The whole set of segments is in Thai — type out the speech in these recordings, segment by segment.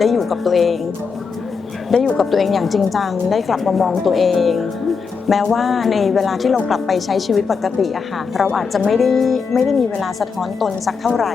ได้อยู่กับตัวเอง ได้อยู่กับตัวเองอย่างจริงจัง ได้กลับมามองตัวเอง แม้ว่าในเวลาที่เรากลับไปใช้ชีวิตปกติอะค่ะเราอาจจะไม่ได้ไม่ได้มีเวลาสะท้อนตนสักเท่าไหร่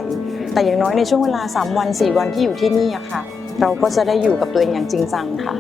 แต่อย่างน้อยในช่วงเวลา 3 วัน 4 วันที่อยู่ที่นี่อะค่ะ เราก็จะได้อยู่กับตัวเองอย่างจริงจังค่ะ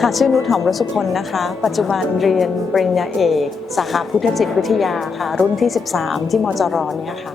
ค่ะชื่อนุชหอมรสุพลนะคะ ปัจจุบันเรียนปริญญาเอก สาขาพุทธจิตวิทยาค่ะ รุ่นที่ 13 ที่มจรเนี่ยค่ะ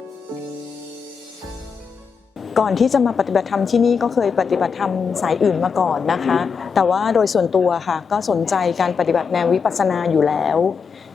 ก่อนที่จะมาปฏิบัติธรรมที่นี่ก็เคยปฏิบัติธรรมสายอื่นมาก่อนนะคะ แต่ว่าโดยส่วนตัวค่ะก็สนใจการปฏิบัติแนววิปัสสนาอยู่แล้ว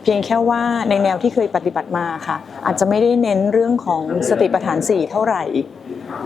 เพียงแค่ว่าในแนวที่เคยปฏิบัติมาค่ะ อาจจะไม่ได้เน้นเรื่องของสติปัฏฐานสี่เท่าไหร่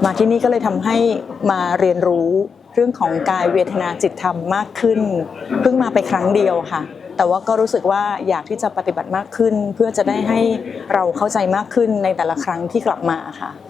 มาที่นี่ก็เลยทำให้มาเรียนรู้เรื่องของกายเวทนาจิตธรรมมากขึ้น เพิ่งมาไปครั้งเดียวค่ะแต่ว่าก็รู้สึกว่าอยากที่จะปฏิบัติมากขึ้น เพื่อจะได้ให้เราเข้าใจมากขึ้นในแต่ละครั้งที่กลับมาค่ะ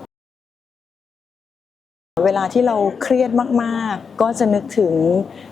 เวลาที่เราเครียดมากๆ ก็จะนึกถึง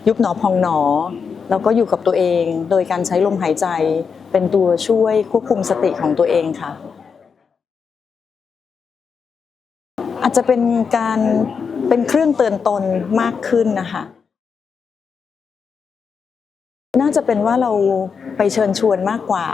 ยุบหนอพองหนอ แล้วก็อยู่กับตัวเอง โดยการใช้ลมหายใจ เป็นตัวช่วยควบคุมสติของตัวเองค่ะ อาจจะเป็นการเป็นเครื่องเตือนตนมากขึ้นนะคะน่าจะเป็นว่าเราไปเชิญชวนมากกว่า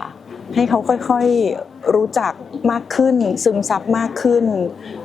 ให้เขาค่อยๆรู้จักมากขึ้น ซึมซับมากขึ้น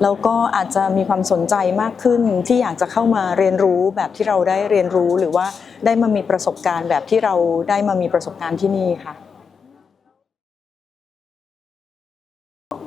แล้วก็อาจจะมีความสนใจมากขึ้น ที่อยากจะเข้ามาเรียนรู้แบบที่เราได้เรียนรู้หรือว่าได้มามีประสบการณ์แบบที่เราได้มามีประสบการณ์ที่นี่ค่ะ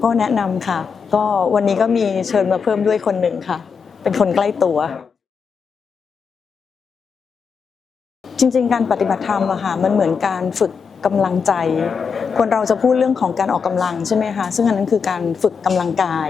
ก็แนะนำค่ะ ก็วันนี้ก็มีเชิญมาเพิ่มด้วยคนหนึ่งค่ะ เป็นคนใกล้ตัวจริงๆ การปฏิบัติธรรมอะค่ะมันเหมือนการฝึก กำลังใจ คนเราจะพูดเรื่องของการออกกำลังใช่ไหมคะซึ่งอันนั้นคือการฝึกกำลังกาย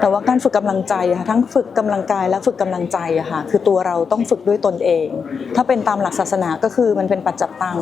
แต่ว่าการฝึกกำลังใจค่ะทั้งฝึกกำลังกายและฝึกกำลังใจอะค่ะคือตัวเราต้องฝึกด้วยตนเอง ถ้าเป็นตามหลักศาสนาก็คือมันเป็นปัจจัตตัง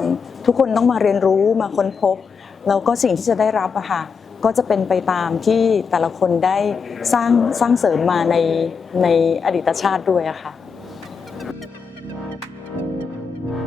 ทุกคนต้องมาเรียนรู้มาค้นพบแล้วก็สิ่งที่จะได้รับอะค่ะก็จะเป็นไปตามที่แต่ละคนได้สร้างสร้างเสริมมาในในอดีตชาติด้วยอะค่ะ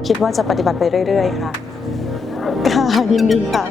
คิดว่าจะปฏิบัติไปเรื่อย ๆ ค่ะ ค่ะยินดีค่ะ